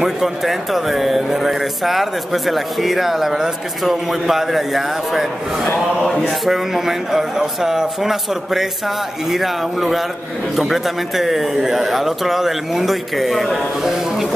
Muy contento de, de, regresar después de la gira. La verdad es que estuvo muy padre allá. Fue, fue un momento, o sea, fue una sorpresa ir a un lugar completamente al otro lado del mundo y que,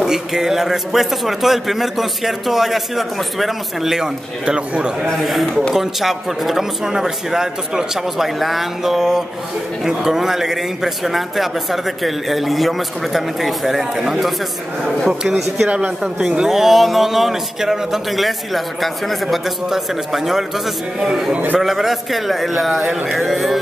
y que la respuesta, sobre todo del primer concierto, haya sido como si estuviéramos en León, te lo juro. Con chavos, porque tocamos en una universidad, entonces con los chavos bailando, con una alegría impresionante, a pesar de que el, el idioma es completamente diferente, ¿no? Entonces, porque ni siquiera hablan tanto inglés. No, no, no, ni siquiera hablan tanto inglés y las canciones de Paté son todas en español. Entonces, pero la verdad es que la, la,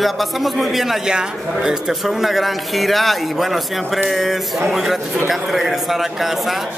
la, pasamos muy bien allá. Este, fue una gran gira y bueno, siempre es muy gratificante regresar a casa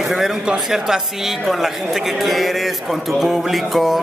y tener un concierto así con la gente que quieres, con tu público,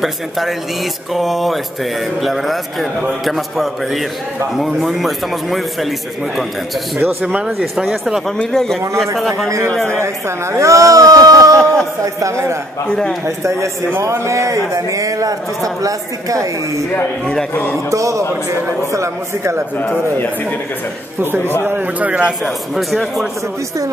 presentar el disco. Este, la verdad es que, ¿qué más puedo pedir? Muy, muy, estamos muy felices, muy contentos. Dos semanas y extrañaste a la familia y aquí no, está la familia. Ahí están, adiós. Ahí está, mira. mira. Ahí está ella Simone y Daniela, artista plástica y, mira bien. y todo, porque le gusta la música, la pintura. Y así tiene que ser. Pues felicidades. Muchas gracias. Felicidades por esto. ¿Sentiste en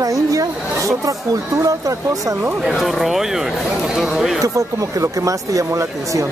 la India? Es otra cultura, otra cosa, ¿no? Otro rollo, otro rollo. ¿Qué fue como que lo que más te llamó la atención?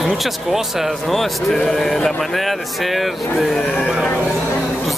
Pues muchas cosas, ¿no? Este, la manera de ser, de,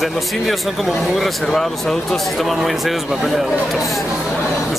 pues de los indios son como muy reservados, los adultos se toman muy en serio su papel de adultos.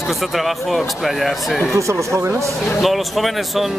Les cuesta trabajo explayarse. ¿Incluso los jóvenes? No, los jóvenes son.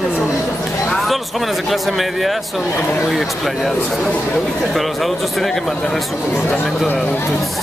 Todos los jóvenes de clase media son como muy explayados. Pero los adultos tienen que mantener su comportamiento de adultos.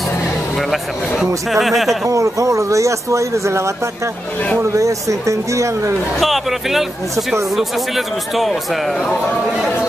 Relájate. ¿no? Musicalmente, ¿cómo, ¿cómo, los veías tú ahí desde la bataca? ¿Cómo los veías? ¿Se entendían? El, no, pero al final sí, o sea, sí les gustó. O sea,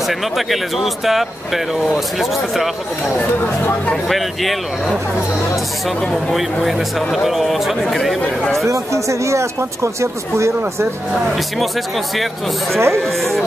se nota que les gusta, pero sí les gusta el trabajo como romper el hielo, ¿no? Entonces son como muy, muy en esa onda, pero son increíbles. Estuvieron 15 días, ¿cuántos conciertos pudieron hacer? Hicimos seis conciertos. ¿Seis? Eh,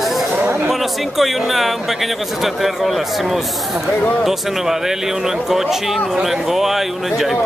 bueno, cinco y una, un pequeño concierto de tres rolas. Hicimos dos en Nueva Delhi, uno en Cochin, uno en Goa y uno en Jaipur.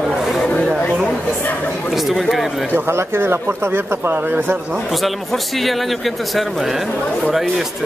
Mira. Estuvo increíble. Y ojalá quede la puerta abierta para regresar, ¿no? Pues a lo mejor sí, ya el año que entra se arma, ¿eh? Por ahí este,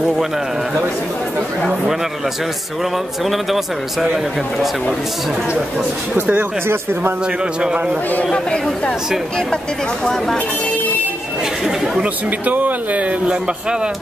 hubo buena, buenas relaciones. Seguro, seguramente vamos a regresar el año que entra, seguro. Pues te dejo que sigas firmando Chido, ahí con la banda. Una pregunta, Sí. ¿Por qué Paté de? Pues nos invitó el- la embajada,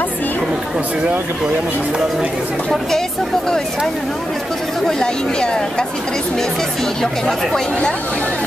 Ah, sí, como que consideraban que podíamos hacer algo. porque es un poco extraño, ¿no? Mi esposo estuvo en la India casi tres meses y lo que nos cuenta,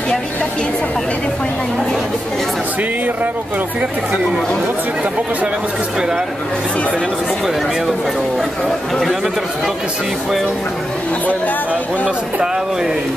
y ahorita pienso, Paté de fue en la India. Sí, raro, pero fíjate que nosotros tampoco sabemos qué esperar, teníamos un poco de miedo, pero finalmente resultó que sí fue un, buen, aceptado y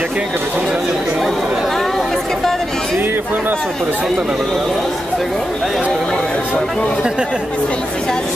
ya quieren que regrese el año que entra. Ah, pues qué padre. Sí, fue una sorpresota, la verdad.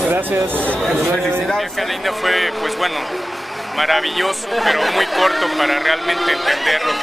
Gracias. Felicidades. La India fue, pues bueno, maravilloso, pero muy corto para realmente entender lo